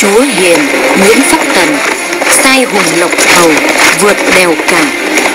Chúa Hiền, Nguyễn Phúc Tần, sai Hùng Lộc Hầu, vượt đèo cả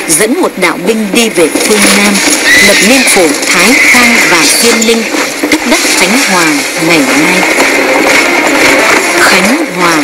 dẫn một đạo binh đi về phương Nam, lập nên phủ Thái Khang và Thiên Linh, tức đất Khánh Hòa ngày nay. Khánh Hòa,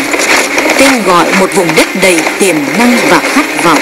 tên gọi một vùng đất đầy tiềm năng và khát vọng,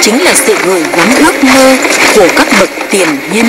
chính là sự gửi gắm ước mơ của các bậc tiền nhân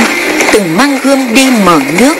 từng mang gươm đi mở nước,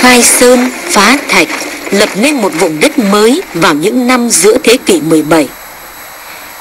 khai sơn, phá thạch lập nên một vùng đất mới vào những năm giữa thế kỷ 17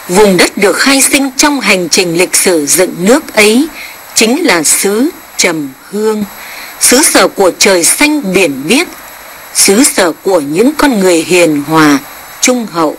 vùng đất được khai sinh trong hành trình lịch sử dựng nước ấy chính là xứ Trầm Hương, xứ sở của trời xanh biển biếc, xứ sở của những con người hiền hòa, trung hậu,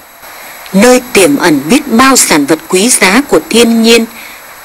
nơi tiềm ẩn biết bao sản vật quý giá của thiên nhiên,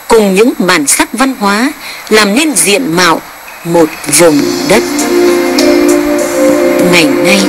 cùng những bản sắc văn hóa làm nên diện mạo một vùng đất. Ngày nay,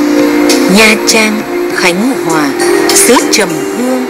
Nha Trang, Khánh Hòa, xứ Trầm Hương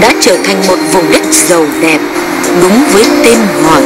đã trở thành một vùng đất giàu đẹp đúng với tên gọi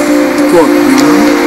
của nó.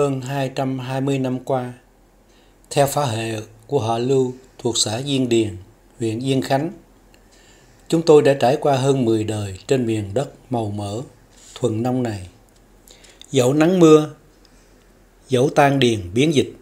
Hơn 220 năm qua, theo phá hệ của họ Lưu thuộc xã Diên Điền, huyện Diên Khánh. Chúng tôi đã trải qua hơn 10 đời trên miền đất màu mỡ, thuần nông này. Dẫu nắng mưa, dẫu tan điền biến dịch,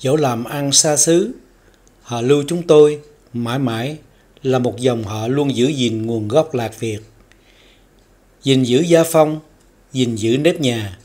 dẫu làm ăn xa xứ, họ Lưu chúng tôi mãi mãi là một dòng họ luôn giữ gìn nguồn gốc lạc Việt. gìn giữ gia phong, gìn giữ nếp nhà,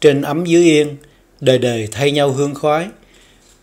trên ấm dưới yên, đời đời thay nhau hương khói,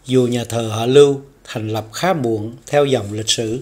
dù nhà thờ họ Lưu thành lập khá muộn theo dòng lịch sử.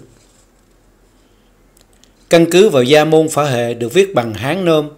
Căn cứ vào gia môn phả hệ được viết bằng Hán Nôm,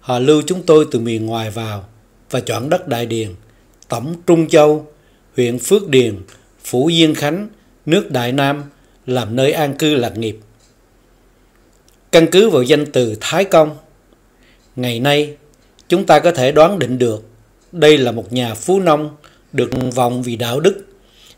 họ lưu chúng tôi từ miền ngoài vào và chọn đất Đại Điền, tổng Trung Châu, huyện Phước Điền, Phủ Diên Khánh, nước Đại Nam làm nơi an cư lạc nghiệp. Căn cứ vào danh từ Thái Công, ngày nay chúng ta có thể đoán định được đây là một nhà phú nông được vọng vì đạo đức,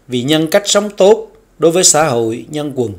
vì nhân cách sống tốt đối với xã hội nhân quần.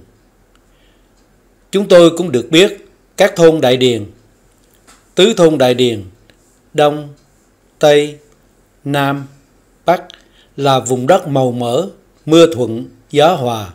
Chúng tôi cũng được biết các thôn Đại Điền, tứ thôn Đại Điền, Đông, Tây, Nam, Bắc là vùng đất màu mỡ, mưa thuận, gió hòa,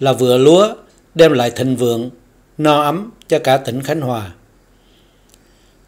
là vựa lúa đem lại thịnh vượng, no ấm cho cả tỉnh Khánh Hòa.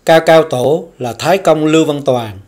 Cao cao tổ là Thái Công Lưu Văn Toàn,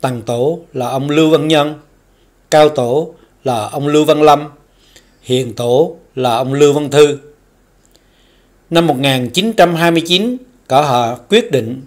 Tầng tổ là ông Lưu Văn Nhân, Cao tổ là ông Lưu Văn Lâm, Hiền tổ là ông Lưu Văn Thư. Năm 1929, cả họ quyết định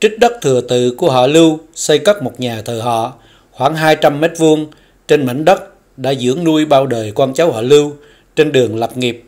trích đất thừa tự của họ Lưu xây cất một nhà thờ họ khoảng 200 mét vuông trên mảnh đất đã dưỡng nuôi bao đời con cháu họ Lưu trên đường lập nghiệp,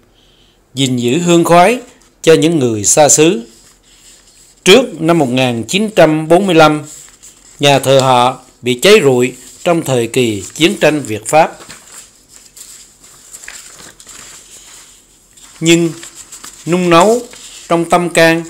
gìn giữ hương khói cho những người xa xứ. Trước năm 1945, nhà thờ họ bị cháy rụi trong thời kỳ chiến tranh Việt Pháp. Nhưng nung nấu trong tâm can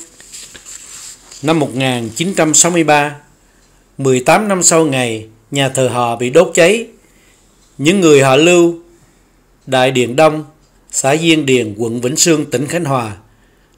năm 1963, 18 năm sau ngày nhà thờ họ bị đốt cháy, những người họ lưu Đại Điện Đông, xã Diên Điền, quận Vĩnh Sương, tỉnh Khánh Hòa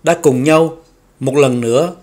đã cùng nhau một lần nữa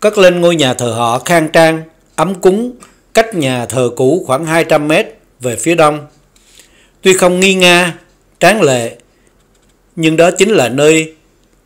cất lên ngôi nhà thờ họ khang trang, ấm cúng, cách nhà thờ cũ khoảng 200 mét về phía đông. Tuy không nghi nga, tráng lệ, nhưng đó chính là nơi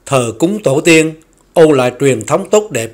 thờ cúng tổ tiên, ôn lại truyền thống tốt đẹp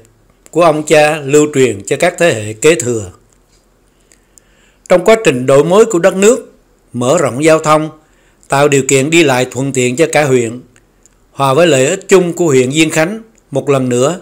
của ông cha lưu truyền cho các thế hệ kế thừa. Trong quá trình đổi mới của đất nước, mở rộng giao thông, tạo điều kiện đi lại thuận tiện cho cả huyện, hòa với lợi ích chung của huyện Diên Khánh, một lần nữa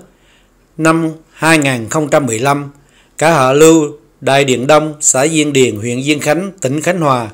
Năm 2015, cả Hạ Lưu, Đại Điện Đông, xã Diên Điền, huyện Diên Khánh, tỉnh Khánh Hòa.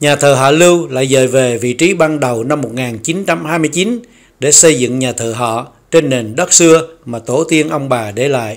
Nhà thờ Hạ Lưu lại dời về vị trí ban đầu năm 1929 để xây dựng nhà thờ họ trên nền đất xưa mà tổ tiên ông bà để lại.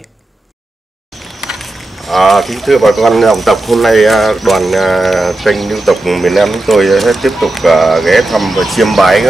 À, kính thưa bà con đồng tộc, hôm nay à, đoàn à, kênh lưu tộc miền Nam chúng tôi sẽ tiếp tục à, ghé thăm và chiêm bái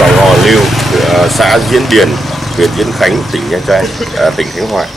dòng họ Lưu, xã Diễn Điền, huyện Yên Khánh, tỉnh Nha Trang, à, tỉnh Khánh Hòa.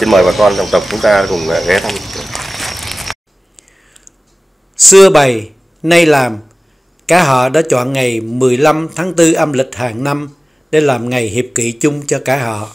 xin mời bà con dòng tộc chúng ta cùng à, ghé thăm Xưa bày, nay làm, cả họ đã chọn ngày 15 tháng 4 âm lịch hàng năm để làm ngày hiệp kỵ chung cho cả họ.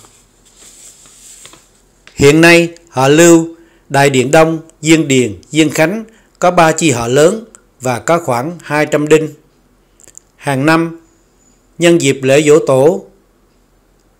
Hiện nay, họ Lưu, Đại Điện Đông, Diên Điền, Diên Khánh có ba chi họ lớn và có khoảng 200 đinh. Hàng năm, nhân dịp lễ dỗ tổ,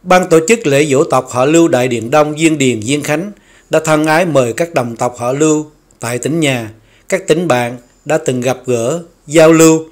ban tổ chức lễ dỗ tộc họ Lưu Đại Điện Đông, Diên Điền, Diên Khánh đã thân ái mời các đồng tộc họ Lưu tại tỉnh nhà, các tỉnh bạn đã từng gặp gỡ, giao lưu,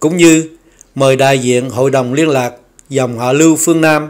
cũng như mời đại diện Hội đồng Liên lạc dòng họ Lưu phương Nam,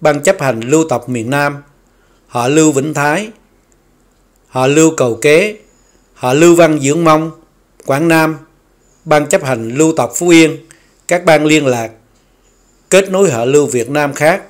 Ban chấp hành lưu tộc miền Nam, họ Lưu Vĩnh Thái, họ Lưu Cầu Kế, họ Lưu Văn Dưỡng Mông, Quảng Nam, Ban chấp hành lưu tộc Phú Yên, các ban liên lạc, kết nối họ Lưu Việt Nam khác,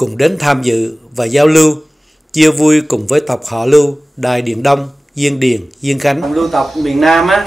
cùng đến tham dự và giao lưu, chia vui cùng với tộc họ Lưu Đài Điện Đông, Diên Điền, Diên Khánh. Lưu tộc miền Nam á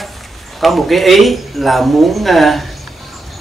có một cái ý là muốn à,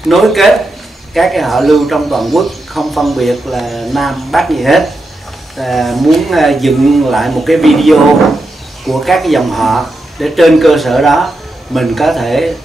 nối kết các cái họ lưu trong toàn quốc không phân biệt là nam bắc gì hết à, muốn à, dựng lại một cái video của các cái dòng họ để trên cơ sở đó mình có thể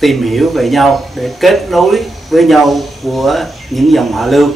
tìm hiểu về nhau để kết nối với nhau của những dòng họ lưu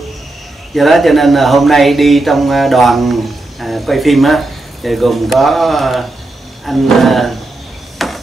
do đó cho nên là hôm nay đi trong à, đoàn à, quay phim á thì gồm có anh à,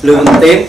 lương tiến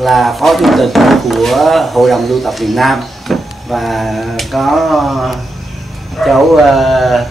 là phó chủ tịch của hội đồng lưu tập miền Nam và có cháu uh,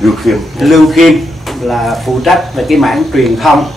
Lưu Khiêm. Lưu Khiêm là phụ trách về cái mảng truyền thông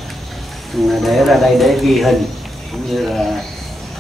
để ra đây để ghi hình cũng như là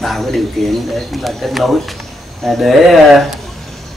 tạo cái điều kiện để chúng ta kết nối. À, để à,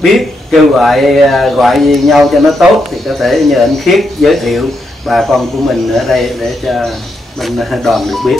biết, kêu gọi à, gọi nhau cho nó tốt thì có thể nhờ anh Khiết giới thiệu bà con của mình ở đây để cho mình à, đoàn được biết.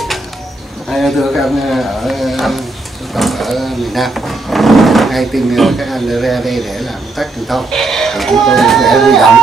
Hai thưa à, các anh ở dân ở miền Nam. Hay tin các anh ra đây để làm công tác truyền thông. Thì chúng tôi sẽ huy động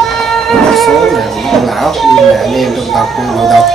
một số là những ông lão như là anh em trong tộc nội tộc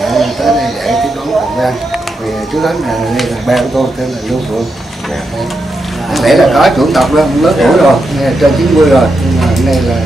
để tới đây để tiếp đón cùng với vì trước đó là đây là ba của tôi, tên là Lưu Phượng. Dạ, lẽ là có trưởng tộc đó, lớn tuổi rồi, trên 90 rồi, nhưng mà hôm nay là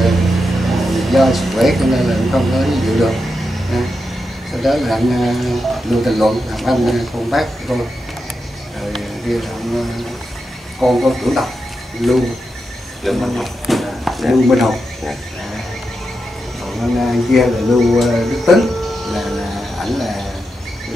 do sức khỏe cho nên là không có dự được. Sau đó là anh Lưu Thành Luận làm anh con bác tôi rồi kia là ông con con trưởng tộc Lưu. Lưu Minh Hồng. Lưu Minh Hồng. Còn anh kia là Lưu Đức Tính là là ảnh là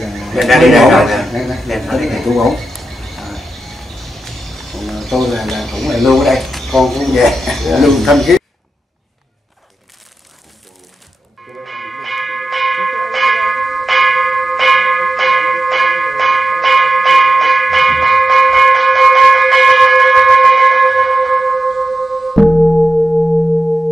là Đang đang đi đây rồi nè. Đang- đang- Đang ở đây nè. tu bổ À. còn à, tôi là là cũng là Lưu ở đây. Con cũng về. Lưu Thanh Khiết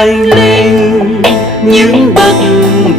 anh linh những bậc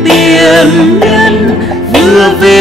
tiền nhân vừa về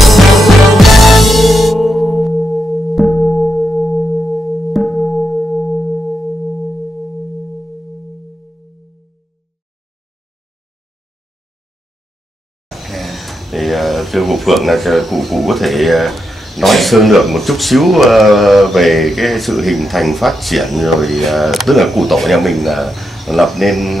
Phượng là cụ cụ có thể ờ, nói sơ lược một chút xíu ờ, về cái sự hình thành phát triển rồi ờ, tức là cụ tổ nhà mình là lập nên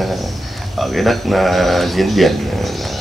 ở cái đất diễn điển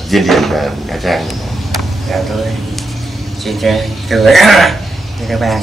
diễn điển ờ, Nha Trang. Dạ tôi xin thưa thưa các bạn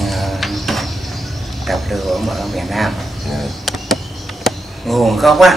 đọc được ở miền Nam. Dạ. nguồn gốc á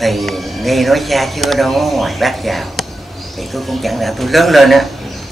thì nghe nói xa chưa đâu ngoài bác vào thì tôi cũng chẳng đã tôi lớn lên á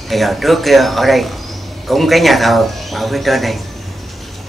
thì hồi trước kia ở đây cũng cái nhà thờ ở phía trên này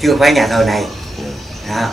chưa phải nhà thờ này. Đó.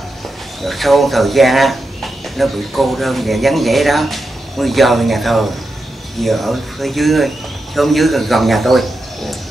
Rồi sau thời gian á nó bị cô đơn và vắng vẻ đó bây giờ nhà thờ giờ ở phía dưới xuống dưới gần, gần nhà tôi.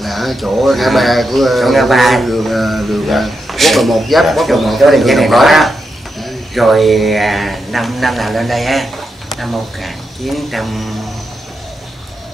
Là ở chỗ ngã ba của Chỗ ngã ba. đường ờ, đường ờ, quốc lộ một giáp quốc lộ một chỗ đường này đó. rồi à, năm năm nào lên đây á năm 1900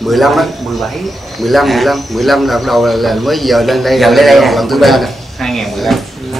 15 á. 17 15 15 15 là bắt đầu là, là mới giờ lên đây Giờ là lên đây nè. lần thứ ba nè. 2015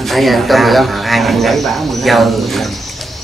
2015 à, hai ngàn bảy bảy bão mười giờ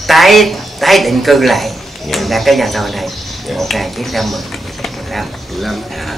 tái tái định cư lại Dạ. là cái nhà thờ này. Dạ. 1915 15 à,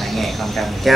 2000 chứ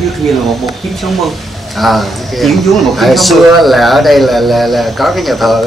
dưới kia là một 1960 à. Chuyển xuống là một Hồi xưa là ở đây là là là có cái nhà thờ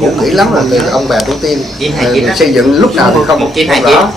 cũ kỹ lắm rồi từ ông bà tổ tiên. 929 Ờ, xây dựng lúc nào thì không không 1929. rõ.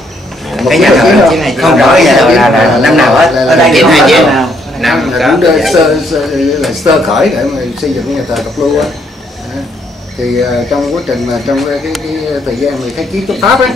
Một cái nhà thờ chín không rõ nhà thờ là, là năm nào hết? Là- ở là- đây là- chín hai chín là- năm là sơ, sơ, là sơ khởi để mà xây dựng nhà thờ độc lưu á. Thì ờ, trong quá trình mà trong cái, cái, cái thời gian mà kháng chiến chống pháp á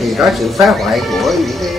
thì có sự phá hoại của những cái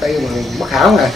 tây mà bất hảo này.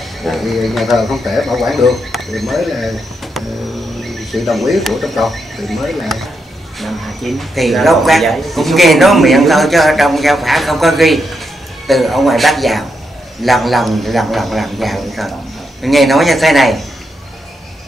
Thì nhà thờ không thể bảo quản được. Thì mới là sự đồng ý của trong tộc thì mới là Năm 29 thì các giấy. cũng nghe nói miệng thôi chứ trong giao phả không có ghi. Từ ở ngoài bắc vào lần lần lần lần lần vào thôi. Nghe nói như thế này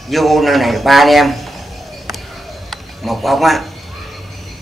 vô nơi này ba anh em một ông á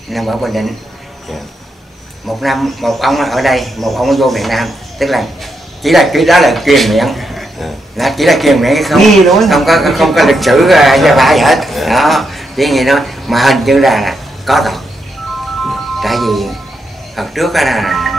nằm ở bình định. Dạ. một năm một ông ở đây một ông vô miền nam. Tức là chỉ là cái đó là truyền miệng Dạ. là chỉ là truyền miệng không? Nói không có không có lịch sử gia phả gì hết. Đó chỉ nghe nói mà hình như là có thật. Tại vì hồi trước á là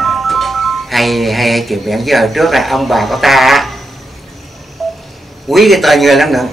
hay hay, truyền miệng chứ hồi trước là ông bà của ta quý cái tên người lắm nữa.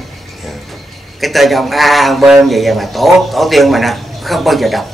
Cái tên ông A ông B ông gì vậy mà tổ tổ tiên mà nè không bao giờ đọc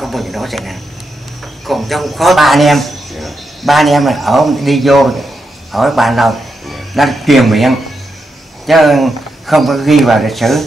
không bao giờ nói xảy ra còn trong khó ba anh em. Ba anh em là ở đi vô hỏi bạn đâu nó truyền miệng. Chứ không có ghi vào lịch sử.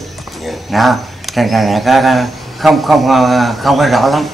Dạ. đó thành ra là không không ờ, không có rõ lắm.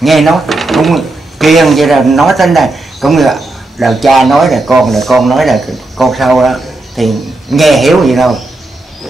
Nghe nói cũng kiêng vậy là nói tên này cũng là đời cha nói là con là con nói là con sau đó. Thì nghe hiểu gì đâu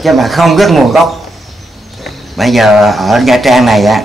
chứ mà không biết nguồn gốc. Bây giờ ở nha trang này á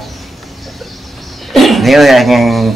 nếu ờ, nghe-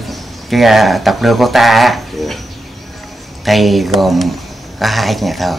cái ờ, tộc đưa của ta á, thì gồm có hai nhà thờ.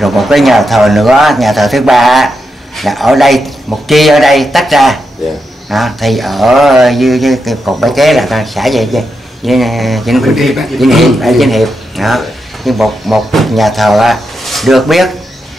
Rồi một cái nhà thờ nữa nhà thờ thứ ba là ở đây một chi ở đây tách ra. Dạ. đó, thì ở dưới cái cột bãi kế là ta xả về với với chính Vĩnh Hiệp chính hiệp ở chính hiệp. Đó. Nhưng một một nhà thờ được biết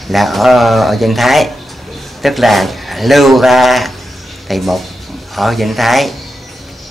là ở ở Vĩnh Thái. Tức là lưu ra thì một ở Vĩnh Thái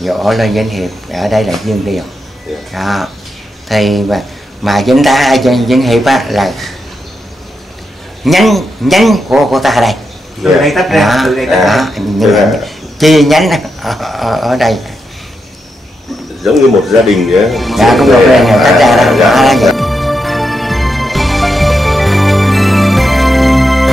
rồi ở lên Vĩnh Hiệp ở đây là Dương Điều đó. Thì mà mà Vĩnh Thái trên Vĩnh Hiệp á là nhánh nhánh của của ta đây. Từ đây tách ra đó, Từ đây tách ra. như là chi nhánh ở, ở, ở đây. Giống như một gia đình ấy. dạ cũng được tách ra đó, đó. là vậy.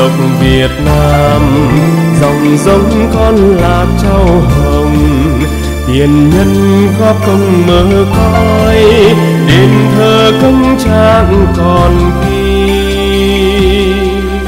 Tộc Việt Nam. Dòng giống con là trâu hồng, tiền nhân góp công mơ coi, đền thờ công trạng còn ghi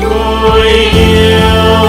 tôi yêu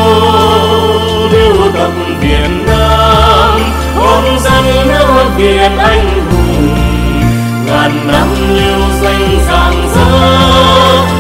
lưu tộc Việt Nam, con dân nước Việt anh hùng. Ngàn năm lưu danh rạng dỡ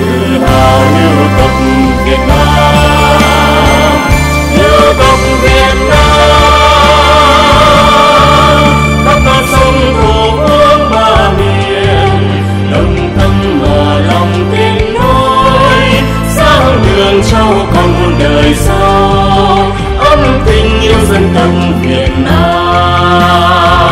tự hào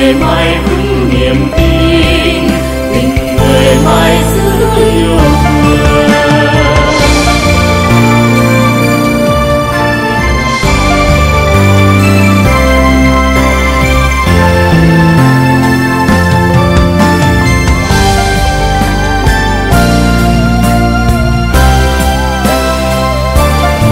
đời mãi vững niềm tin.